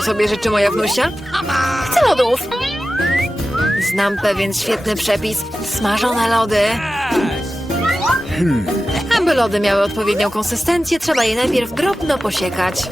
Czego sobie życzy moja wnusia? Chcę lodów. Znam pewien świetny przepis. Smażone lody. Aby lody miały odpowiednią konsystencję, trzeba je najpierw drobno posiekać.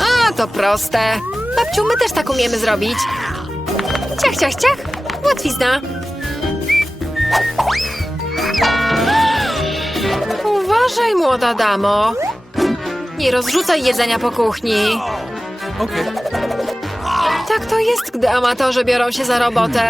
A, to proste. Babciu, my też tak umiemy zrobić. Ciach, ciach, ciach. Łatwizna. Uważaj, młoda damo. Nie rozrzucaj jedzenia po kuchni. Tak to jest, gdy amatorzy biorą się za robotę.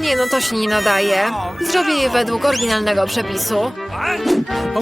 Nie no, to się nie nadaje. Zrobię je według oryginalnego przepisu.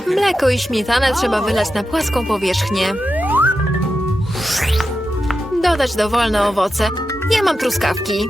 Mleko i śmietanę trzeba wylać na płaską powierzchnię. Dodać dowolne owoce. Ja mam truskawki.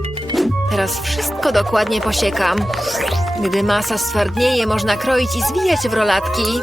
Teraz wszystko dokładnie posiekam. Gdy masa stwardnieje, można kroić i zwijać w rolatki.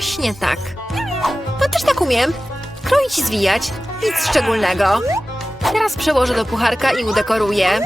Właśnie tak. No też tak umiem. Kroić i zwijać. Nic szczególnego. Teraz przełożę do pucharka i udekoruję.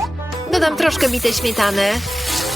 Dodam troszkę bitej śmietany.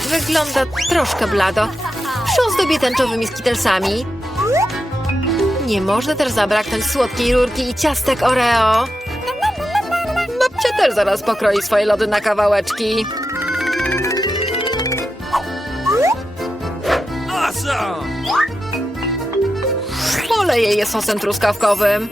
Wygląda troszkę blado. Przyozdobię tęczowymi skitelsami. Nie można też zabraknąć słodkiej rurki i ciastek Oreo. Babcia też zaraz pokroi swoje lody na kawałeczki. Poleję je sosem truskawkowym.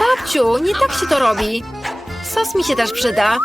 Babciu, nie tak się to robi. Sos mi się też przyda.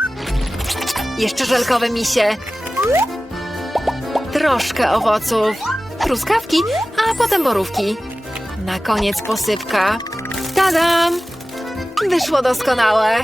Jeszcze żelkowe misie. Troszkę owoców. Truskawki, a potem borówki. Na koniec posypka. Tadam! Wyszło doskonałe.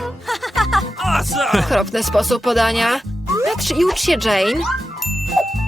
Okropny sposób podania. Patrz i ucz się, Jane.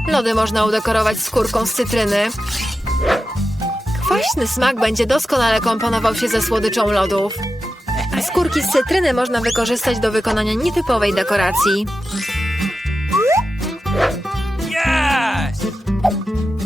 Lody można udekorować skórką z cytryny. Kwaśny smak będzie doskonale komponował się ze słodyczą lodów. A skórki z cytryny można wykorzystać do wykonania nietypowej dekoracji.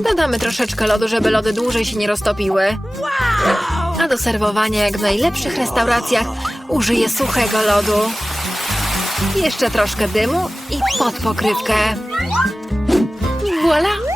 Dodamy troszeczkę lodu, żeby lody dłużej się nie roztopiły. A do serwowania, jak w najlepszych restauracjach, użyję suchego lodu. Jeszcze troszkę dymu i pod pokrywkę. Voila!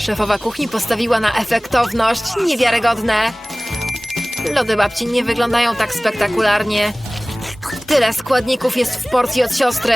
Szefowa kuchni postawiła na efektowność. Niewiarygodne. Lody babci nie wyglądają tak spektakularnie. Tyle składników jest w porcji od siostry.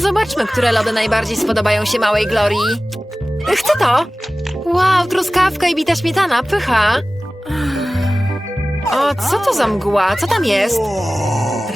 Zobaczmy, które lody najbardziej spodobają się małej Glorii. Chcę to! Wow, truskawka i bita śmietana, pycha! O, co to za mgła? Co tam jest?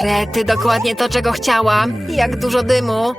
Rety, dokładnie to, czego chciałam. Jak dużo dymu.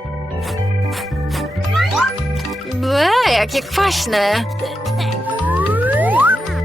Ble, jakie kwaśne.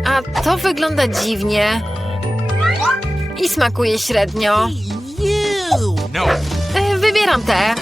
A to wygląda dziwnie. I smakuje średnio. No! Wybieram te.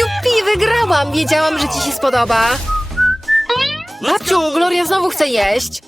Jupi, wygrałam! Wiedziałam, że ci się spodoba. Babciu, Gloria znowu chce jeść.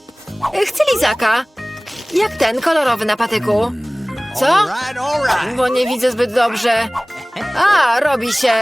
Chcę lizaka. Jak ten, kolorowy na patyku. Co? Bo nie widzę zbyt dobrze. A, robi się.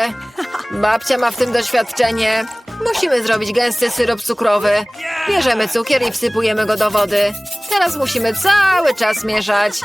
Babcia ma w tym doświadczenie. Musimy zrobić gęsty syrop cukrowy. Bierzemy cukier i wsypujemy go do wody. Teraz musimy cały czas mieszać.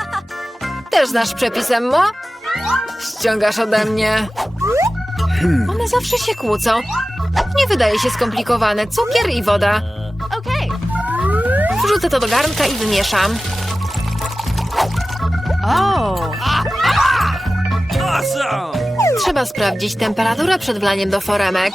Też znasz przepis, Emmo? Ściągasz ode mnie. One zawsze się kłócą. Nie wydaje się skomplikowane. Cukier i woda. Wrzucę to do garnka i wymieszam. Trzeba sprawdzić temperaturę przed wlaniem do foremek.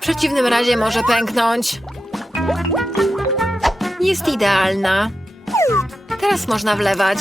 Przeciwnym razie może pęknąć. Jest idealna. Teraz można wlewać.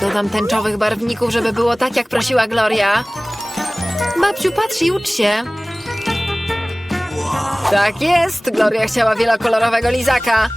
Dodam tęczowych barwników, żeby było tak, jak prosiła Gloria. Babciu, patrz i ucz się. Tak jest, Gloria chciała wielokolorowego lizaka.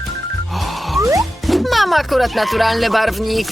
Mam akurat naturalny barwnik.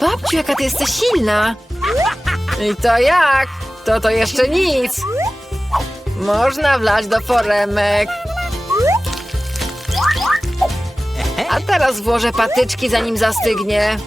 Babciu, jaka ty jesteś silna! I to jak? To to jeszcze nic! Można wlać do foremek. A teraz włożę patyczki, zanim zastygnie.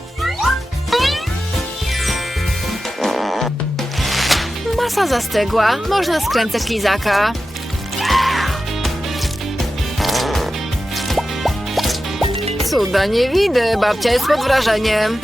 Masa zastygła. Można skręcać lizaka. Cuda nie widzę, babcia jest pod wrażeniem.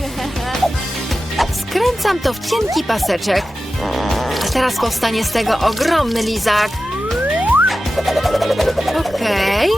Skręcam to w cienki paseczek. A teraz powstanie z tego ogromny lizak. Okej.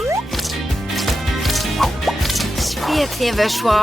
Świetnie wyszło.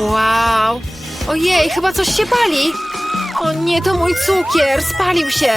Wow. Ojej, chyba coś się pali. O nie, to mój cukier. Spalił się.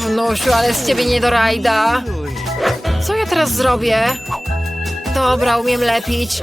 Wnusiu, ale z ciebie nie do rajda. Co ja teraz zrobię? Dobra, umiem lepić.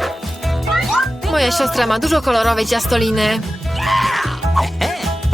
Moja siostra ma dużo kolorowej ciastoliny.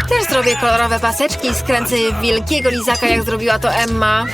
Też zrobię kolorowe paseczki i skręcę je w wielkiego lizaka, jak zrobiła to Emma.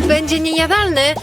Będzie niejadalny,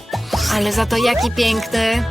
ale za to jaki piękny.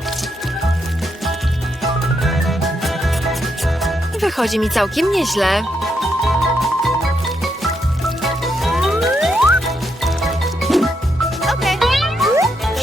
Wychodzi mi całkiem nieźle.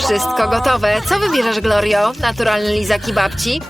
Wszystko gotowe. Co wybierzesz, Glorio? Naturalny lizak i babci?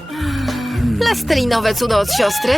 Plastelinowe cudo od siostry?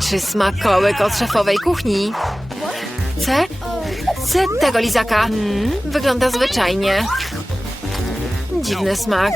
Czy smakołyk od szefowej kuchni? C? C tego lizaka. Wygląda zwyczajnie. Dziwny smak.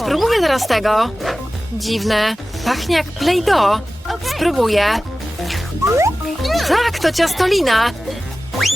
Spróbuję teraz tego. Dziwne. Pachnie jak Play-Doh. Spróbuję. Tak, to ciastolina.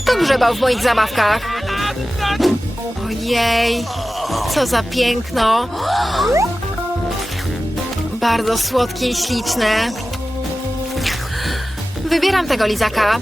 To grzebał w moich zabawkach. Ojej, co za piękno. Bardzo słodkie i śliczne. Wybieram tego lizaka.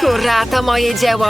Hurra, to moje dzieło.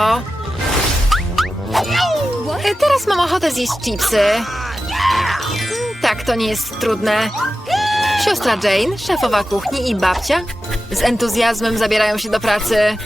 E, Teraz mam ochotę zjeść chipsy. Tak, to nie jest trudne. Siostra Jane, szefowa kuchni i babcia z entuzjazmem zabierają się do pracy.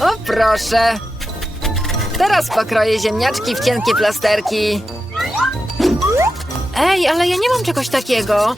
O proszę, Teraz pokroję ziemniaczki w cienkie plasterki. Ej, ale ja nie mam czegoś takiego.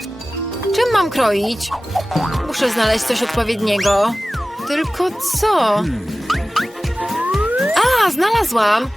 Czym mam kroić? Muszę znaleźć coś odpowiedniego. Tylko co? A, znalazłam!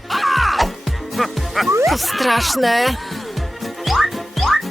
To straszne.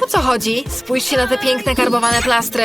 O co chodzi? Spójrzcie na te piękne karbowane plastry.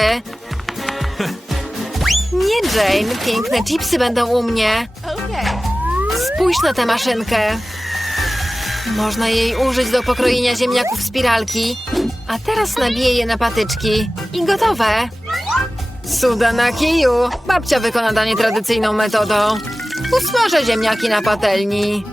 Nie, Jane. Piękne chipsy będą u mnie. Spójrz na tę maszynkę. Można jej użyć do pokrojenia ziemniaków spiralki. A teraz nabiję je na patyczki. I gotowe. Cuda na kiju. Babcia wykona danie tradycyjną metodą. Usmażę ziemniaki na patelni.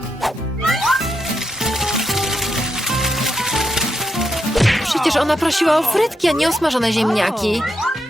Przecież ona prosiła o frytki, a nie o smażone ziemniaki.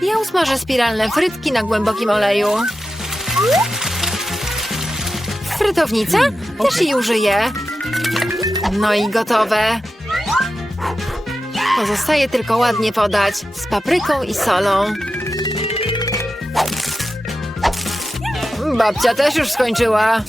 Ja usmażę spiralne frytki na głębokim oleju. Frytownica? Też jej użyję. No i gotowe. Pozostaje tylko ładnie podać z papryką i solą. Babcia też już skończyła.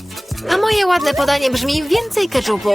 A moje ładne podanie brzmi więcej keczupu.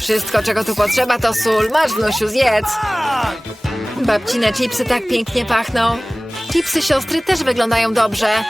Wszystko, czego tu potrzeba, to sól. Masz, wnusiu, zjedz. Babcine chipsy tak pięknie pachną. Chipsy siostry też wyglądają dobrze.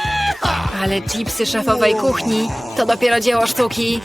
Ale chipsy szefowej kuchni to dopiero dzieło sztuki.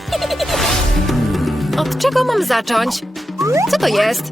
Od czego mam zacząć? Co to jest?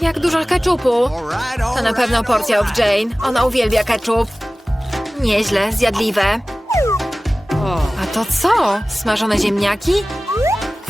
Jak dużo keczupu. To na pewno porcja od Jane. Ona uwielbia ketchup. Nieźle, zjadliwe. A to co? Smażone ziemniaki?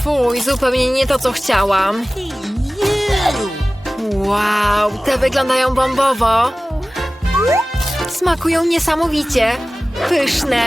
Fuj, zupełnie nie to, co chciałam. Wow, te wyglądają bombowo. Smakują niesamowicie. Pyszne.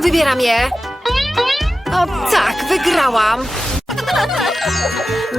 Wybieram je. O tak, wygrałam.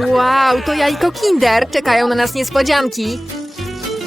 Wow, to jajko Kinder. Czekają na nas niespodzianki.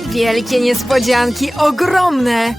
Wielkie niespodzianki, ogromne.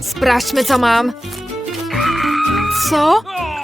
Sprawdźmy, co mam. Co?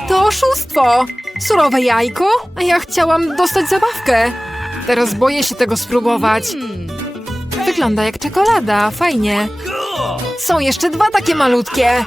To oszustwo! Surowe jajko? A ja chciałam dostać zabawkę. Teraz boję się tego spróbować. Wygląda jak czekolada, fajnie. Są jeszcze dwa takie malutkie.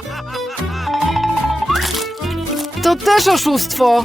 To też oszustwo.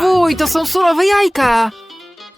Fuj, to są surowe jajka.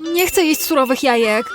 Nie chcę jeść surowych jajek.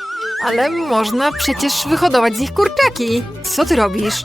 Ale można przecież wyhodować z nich kurczaki. Co ty robisz?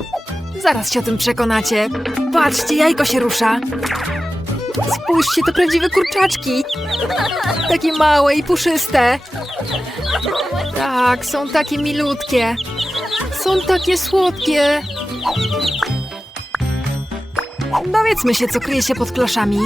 Zaraz się o tym przekonacie. Patrzcie, jajko się rusza. Spójrzcie, to prawdziwe kurczaczki. Takie małe i puszyste. Tak, są takie milutkie. Są takie słodkie. Dowiedzmy się, co kryje się pod kloszami.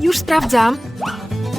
Już sprawdzam.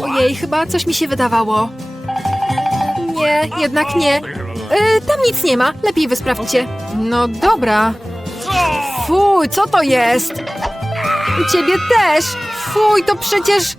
Ojej, chyba coś mi się wydawało. Nie, jednak nie. E, tam nic nie ma, lepiej wy sprawdźcie. No dobra. Fuj, co to jest? U ciebie też. Fuj, to przecież...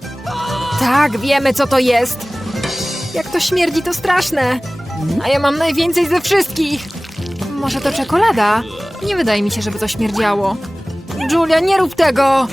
Tak, wiemy co to jest. Jak to śmierdzi, to straszne. A ja mam najwięcej ze wszystkich. Może to czekolada? Nie wydaje mi się, żeby to śmierdziało. Julia, nie rób tego!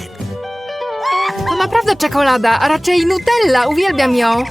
To naprawdę czekolada, a raczej Nutella. Uwielbiam ją.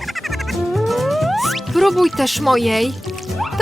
Spróbuj też mojej.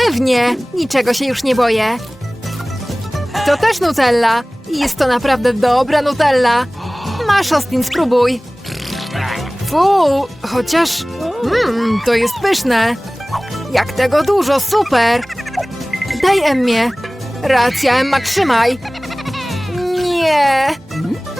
Pewnie, niczego się już nie boję. To też Nutella. I Jest to naprawdę dobra Nutella. Masz, Austin, spróbuj. Fu, chociaż... Mmm, to jest pyszne. Jak tego dużo, super. Daj Emmie. Racja, Emma, trzymaj. Nie.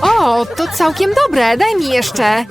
O, to całkiem dobre. Daj mi jeszcze.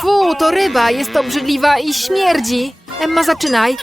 Fu, to ryba. Jest obrzydliwa i śmierdzi. Emma, zaczynaj.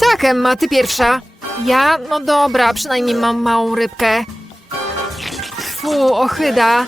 Tak, Emma, ty pierwsza. Ja? No dobra, przynajmniej mam małą rybkę. Fu, ochyda.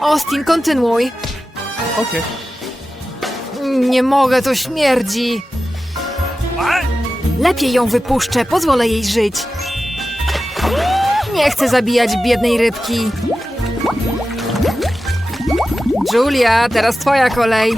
Austin, kontynuuj. Okay. Nie mogę, to śmierdzi. Lepiej ją wypuszczę, pozwolę jej żyć. Nie chcę zabijać biednej rybki. Julia, teraz twoja kolej.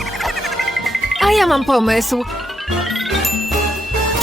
A ja mam pomysł.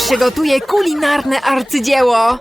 Przygotuję kulinarne arcydzieło.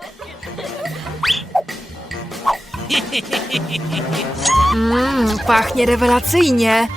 Mmm, pachnie rewelacyjnie.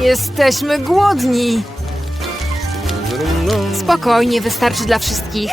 Jesteśmy głodni. Spokojnie, wystarczy dla wszystkich.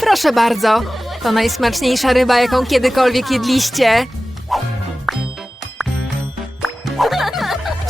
Proszę bardzo. To najsmaczniejsza ryba, jaką kiedykolwiek jedliście.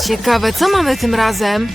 Ciekawe, co mamy tym razem?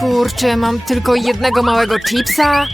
Kurczę, mam tylko jednego małego chipsa.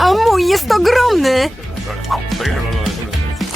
A mój jest ogromny!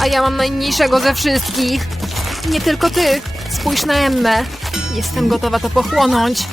A ja mam najmniejszego ze wszystkich. Nie tylko ty. Spójrz na Emmę. Jestem gotowa to pochłonąć.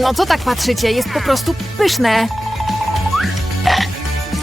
No co tak patrzycie? Jest po prostu pyszne.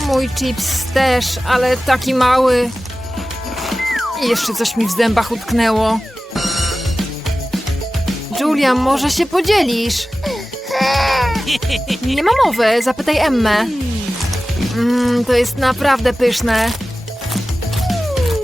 Mój chips też, ale taki mały. I jeszcze coś mi w zębach utknęło. Julia, może się podzielisz? Nie ma mowy, zapytaj Emmę. Mmm, to jest naprawdę pyszne.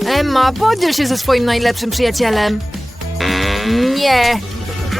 Emma, podziel się ze swoim najlepszym przyjacielem. Nie.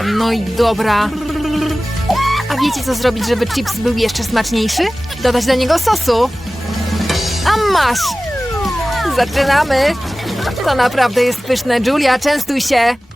No i dobra. A wiecie co zrobić, żeby chips był jeszcze smaczniejszy? Dodać do niego sosu. A masz. Zaczynamy. To naprawdę jest pyszne. Julia, częstuj się.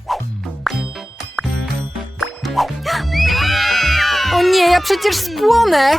Nie, ja przecież spłonę.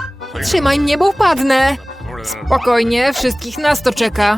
Trzymaj mnie, bo upadnę. Spokojnie, wszystkich nas to czeka.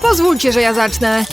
Pozwólcie, że ja zacznę.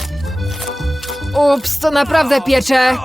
Ups, to naprawdę piecze.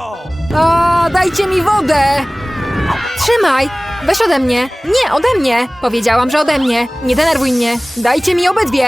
A, dajcie mi wodę! Trzymaj! Weź ode mnie! Nie, ode mnie! Powiedziałam, że ode mnie! Nie denerwuj mnie! Dajcie mi obydwie!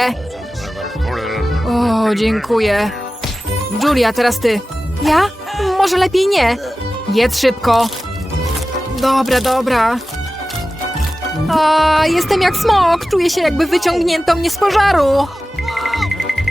O, dziękuję. Julia, teraz ty. Ja? Może lepiej nie. Jedz szybko. Dobra, dobra. A, jestem jak smok. Czuję się jakby wyciągnięto mnie z pożaru.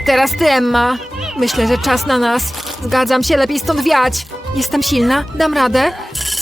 Teraz ty, Emma. Myślę, że czas na nas. Zgadzam się, lepiej stąd wiać. Jestem silna, dam radę.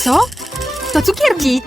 Co? To cukierki.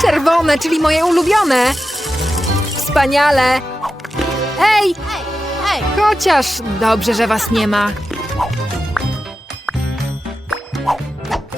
Czerwone, czyli moje ulubione. Wspaniale. Ej! Chociaż dobrze, że was nie ma.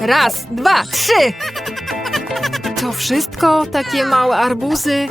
Raz, dwa, trzy. To wszystko? Takie małe arbuzy?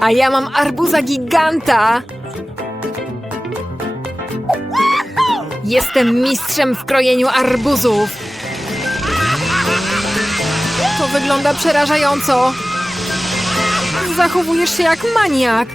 A ja mam arbuza giganta! Jestem mistrzem w krojeniu arbuzów! To wygląda przerażająco! Zachowujesz się jak maniak!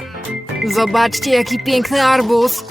Zobaczcie, jaki piękny arbuz!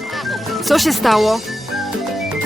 Co się stało?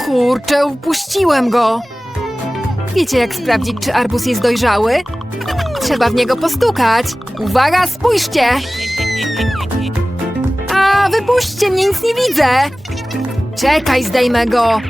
Kurczę, upuściłem go! Wiecie, jak sprawdzić, czy arbuz jest dojrzały? Trzeba w niego postukać. Uwaga, spójrzcie! A, wypuśćcie mnie, nic nie widzę! Czekaj, zdejmę go!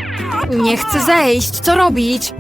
Nie chcę zejść, co robić?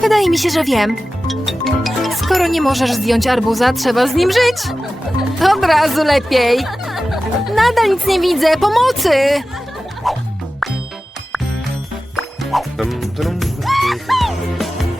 Wydaje mi się, że wiem. Skoro nie możesz zdjąć arbuza, trzeba z nim żyć. Od razu lepiej. Nadal nic nie widzę! Pomocy!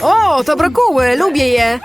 O, to brokuły! Lubię je!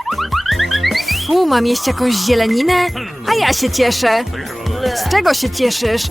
Fu, mam jeść jakąś zieleninę? A ja się cieszę! Z czego się cieszysz?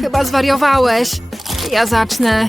Chyba zwariowałeś. Ja zacznę.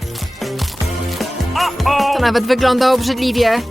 To nawet wygląda obrzydliwie.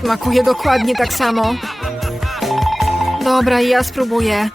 Smakuje dokładnie tak samo. Dobra, ja spróbuję.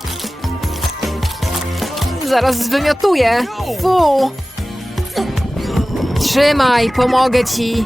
Zaraz zwymiotuję. Fu! Trzymaj, pomogę ci.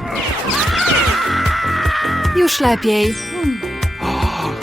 Już lepiej.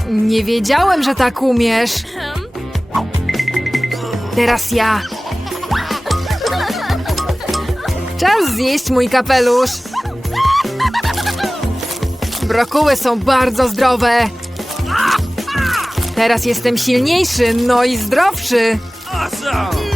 Nie wiedziałem, że tak umiesz. Teraz ja. Czas zjeść mój kapelusz. Brokuły są bardzo zdrowe. Teraz jestem silniejszy, no i zdrowszy. Awesome!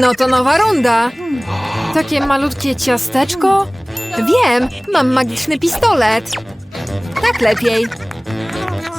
No to nowa runda. Takie malutkie ciasteczko? Wiem, mam magiczny pistolet. Tak lepiej.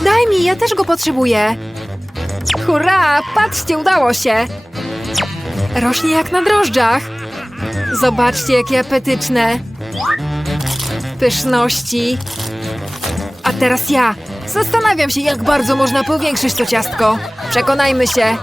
Daj mi, ja też go potrzebuję. Hurra, patrzcie, udało się. Rośnie jak na drożdżach. Zobaczcie, jakie apetyczne. Pyszności. A teraz ja. Zastanawiam się, jak bardzo można powiększyć to ciastko. Przekonajmy się.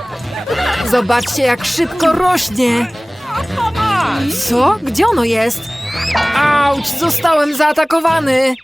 Zobaczcie, jak szybko rośnie. Co? Gdzie ono jest? Auć, zostałem zaatakowany.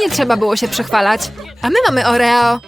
Nie trzeba było się przechwalać. A my mamy Oreo.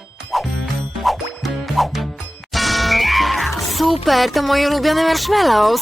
Super, to moje ulubione marshmallows.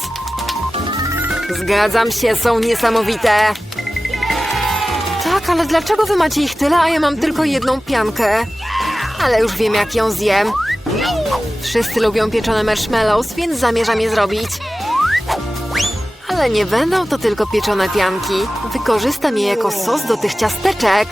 Zgadzam się, są niesamowite. Tak, ale dlaczego wy macie ich tyle, a ja mam tylko jedną piankę? Ale już wiem, jak ją zjem. Wszyscy lubią pieczone marshmallows, więc zamierzam je zrobić. Ale nie będą to tylko pieczone pianki. Wykorzystam je jako sos do tych ciasteczek.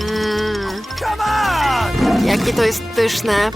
Mmm, jakie to jest pyszne.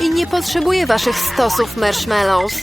I nie potrzebuję waszych stosów marshmallows.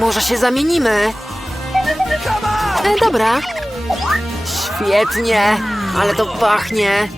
Może się zamienimy? E, dobra. Świetnie, ale to pachnie.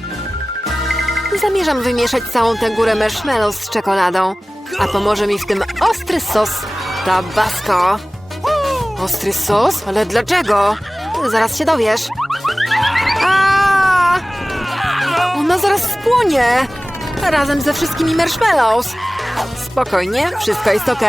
Zamierzam wymieszać całą tę górę marshmallows z czekoladą. A pomoże mi w tym ostry sos tabasco. Ostry sos? Ale dlaczego? Zaraz się dowiesz. Ona zaraz spłonie! Razem ze wszystkimi marshmallows. Spokojnie, wszystko jest ok.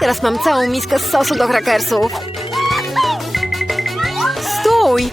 Teraz mam całą miskę sosu do krakersów. Stój!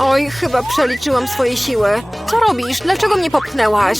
Oj, chyba przeliczyłam swoje siły. Co robisz? Dlaczego mnie popchnęłaś?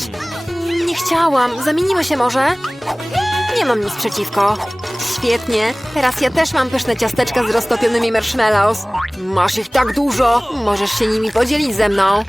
Nie chciałam. Zamienimy się może? Nie mam nic przeciwko. Świetnie. Teraz ja też mam pyszne ciasteczka z roztopionymi marshmallows. Masz ich tak dużo. Możesz się nimi podzielić ze mną.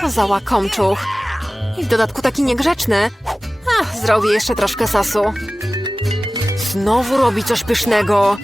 Co za łakomczuch. I w dodatku taki niegrzeczny. Ach, zrobię jeszcze troszkę sosu. Znowu robi coś pysznego.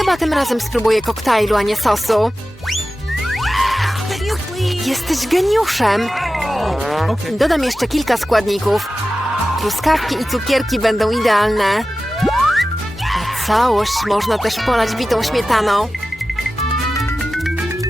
Chyba tym razem spróbuję koktajlu, a nie sosu. Jesteś geniuszem. Dodam jeszcze kilka składników. Truskawki i cukierki będą idealne. A całość można też polać bitą śmietaną.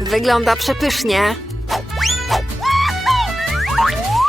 Wygląda przepysznie.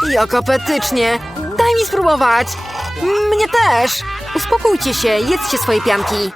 Jak apetycznie! Daj mi spróbować! Mnie też! Uspokójcie się, jedzcie swoje pianki.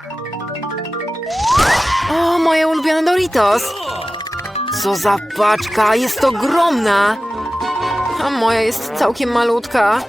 O, moje ulubione Doritos! Co za paczka, jest ogromna! A moja jest całkiem malutka.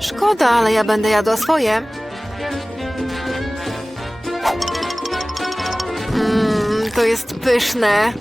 Szkoda, ale ja będę jadła swoje. Mmm, to jest pyszne.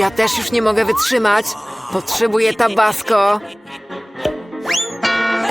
Ja też już nie mogę wytrzymać. Potrzebuję tabasco.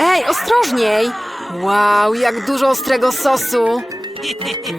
Ej, ostrożniej! Wow, jak dużo ostrego sosu.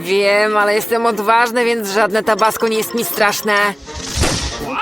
Wiem, ale jestem odważny, więc żadne tabasco nie jest mi straszne.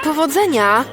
Powodzenia!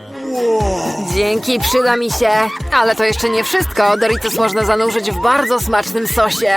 Dzięki, przyda mi się. Ale to jeszcze nie wszystko. Doritos można zanurzyć w bardzo smacznym sosie.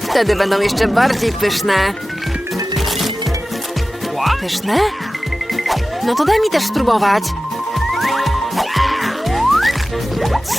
Wtedy będą jeszcze bardziej pyszne. Pyszne? No to daj mi też spróbować.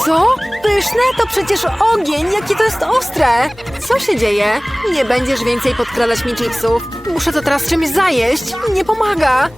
Co? Pyszne? To przecież ogień! Jakie to jest ostre! Co się dzieje? Nie będziesz więcej podkradać mi chipsów. Muszę to teraz czymś zajeść. Nie pomaga.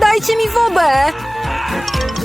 Dajcie mi wodę.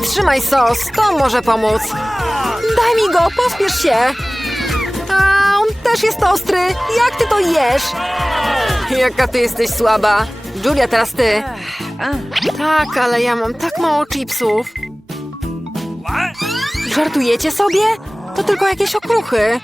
Trzymaj sos, to może pomóc. Daj mi go, pospiesz się. A, on też jest ostry. Jak ty to jesz? Jaka ty jesteś słaba. Julia, teraz ty. Tak, ale ja mam tak mało chipsów. Żartujecie sobie? To tylko jakieś okruchy.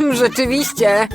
Rzeczywiście.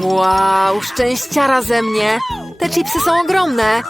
Wow, szczęściara ze mnie. Te chipsy są ogromne.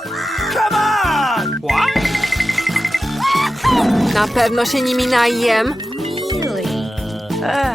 Na pewno się nimi najem.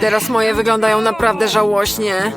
Teraz moje wyglądają naprawdę żałośnie.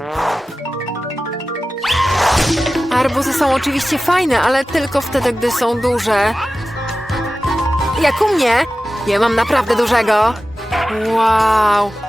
Arbuzy są oczywiście fajne, ale tylko wtedy, gdy są duże. Jak u mnie? Ja mam naprawdę dużego. Wow.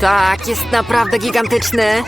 Tak, jest naprawdę gigantyczny.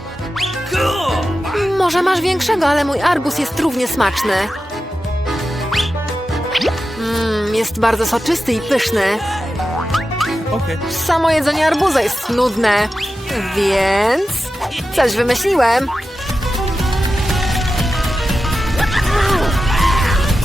Może masz większego, ale mój arbuz jest równie smaczny. Mmm, jest bardzo soczysty i pyszny. Okay. Samo jedzenie arbuza jest nudne. Więc coś wymyśliłem.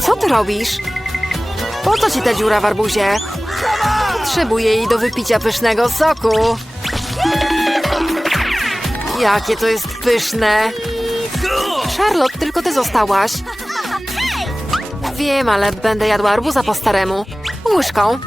Co ty robisz? Po co ci ta dziura w arbuzie? Potrzebuję jej do wypicia pysznego soku. Jakie to jest pyszne. Charlotte, tylko ty zostałaś. Wiem, ale będę jadła arbuza po staremu. Łyżką.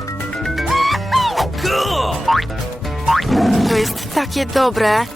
To jest takie dobre.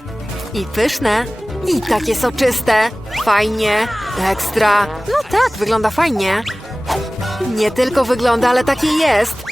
I pyszne. I takie soczyste. Fajnie. Ekstra. No tak, wygląda fajnie. Nie tylko wygląda, ale takie jest.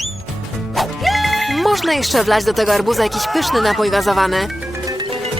Można jeszcze wlać do tego arbuza jakiś pyszny napój gazowany.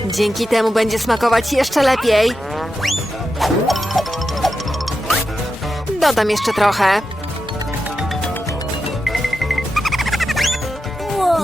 Dzięki temu będzie smakować jeszcze lepiej. Dodam jeszcze trochę.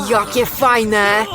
Jakie fajne!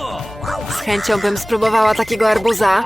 Z chęcią bym spróbowała takiego arbuza.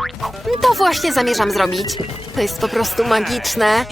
To właśnie zamierzam zrobić. To jest po prostu magiczne.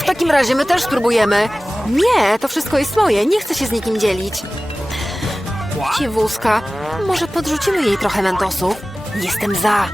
W takim razie my też spróbujemy. Nie, to wszystko jest moje. Nie chcę się z nikim dzielić. Ciewuska, może podrzucimy jej trochę mentosów? Jestem za.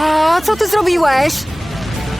A, co ty zrobiłeś?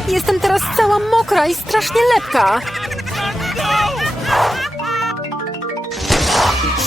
Jestem teraz cała mokra i strasznie lepka.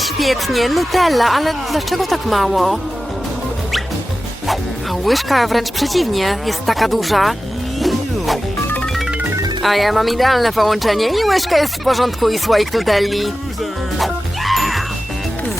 Świetnie, Nutella, ale dlaczego tak mało? A łyżka wręcz przeciwnie, jest taka duża. A ja mam idealne połączenie i łyżka jest w porządku i słoik Nutelli.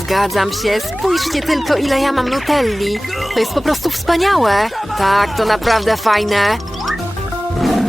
Zgadzam się, spójrzcie tylko ile ja mam Nutelli. To jest po prostu wspaniałe. Tak, to naprawdę fajne.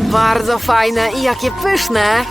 Bardzo fajne i jakie pyszne.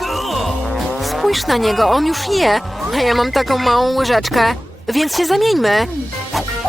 Spójrz na niego, on już je, a ja mam taką małą łyżeczkę. Więc się zamieńmy,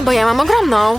bo ja mam ogromną.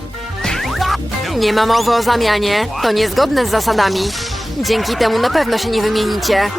Nie ma mowy o zamianie, to niezgodne z zasadami. Dzięki temu na pewno się nie wymienicie.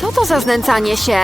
Co to za znęcanie się?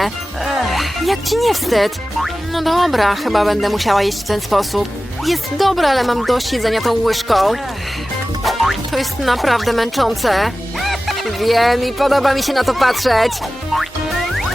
Jak ci nie wstyd? No dobra, chyba będę musiała jeść w ten sposób. Jest dobra, ale mam dość jedzenia tą łyżką. To jest naprawdę męczące. Wiem i podoba mi się na to patrzeć.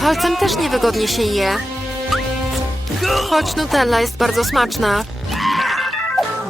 Palcem też niewygodnie się je. Choć Nutella jest bardzo smaczna.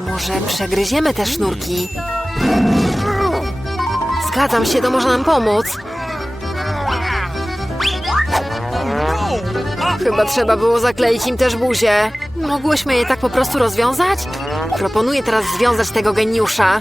Może przegryziemy te sznurki? Zgadzam się, to może nam pomóc. Chyba trzeba było zakleić im też buzię. Mogłyśmy je tak po prostu rozwiązać? Proponuję teraz związać tego geniusza.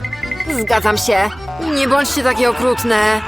Zgadzam się. Nie bądźcie takie okrutne.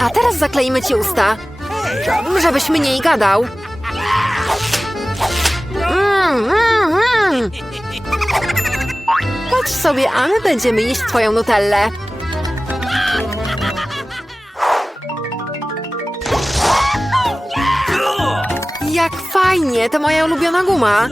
A teraz zakleimy ci usta. Żebyś mniej gadał. Mm, mm, mm. Patrz sobie, a my będziemy jeść twoją nutellę. Fajnie, to moja ulubiona guma.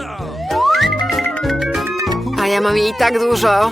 A ja mam jej tak dużo.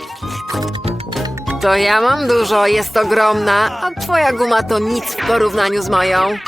To ja mam dużo, jest ogromna, a twoja guma to nic w porównaniu z moją.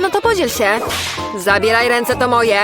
No to podziel się. Zabieraj ręce, to moje.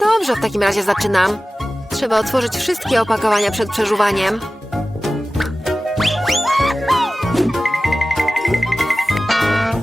Dobrze, w takim razie zaczynam. Trzeba otworzyć wszystkie opakowania przed przeżuwaniem.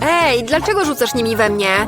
Ej, dlaczego rzucasz nimi we mnie?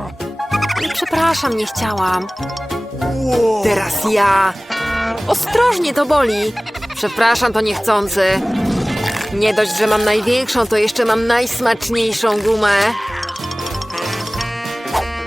Przepraszam, nie chciałam. Teraz ja. Ostrożnie, to boli. Przepraszam, to niechcący. Nie dość, że mam największą, to jeszcze mam najsmaczniejszą gumę.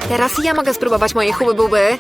Teraz ja mogę spróbować moje huby buby.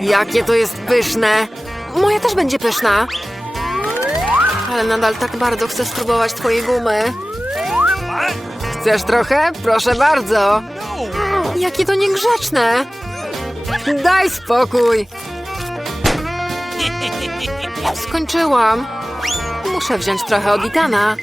Jakie to jest pyszne. Moja też będzie pyszna. Ale nadal tak bardzo chcę spróbować twojej gumy. Chcesz trochę? Proszę bardzo. Jakie to niegrzeczne. Daj spokój. Skończyłam. Muszę wziąć trochę od Itana.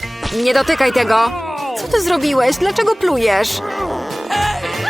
Nie dotykaj tego. Co ty zrobiłeś? Dlaczego plujesz?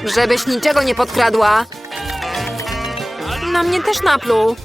Żebyś niczego nie podkradła. Na mnie też napluł.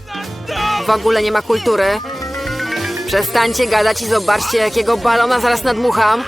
W ogóle nie ma kultury. Przestańcie gadać i zobaczcie, jakiego balona zaraz nadmucham.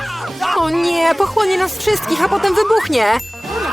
O nie, pochłonie nas wszystkich, a potem wybuchnie.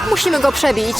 Musimy go przebić.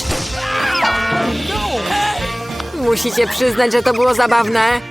Musicie przyznać, że to było zabawne.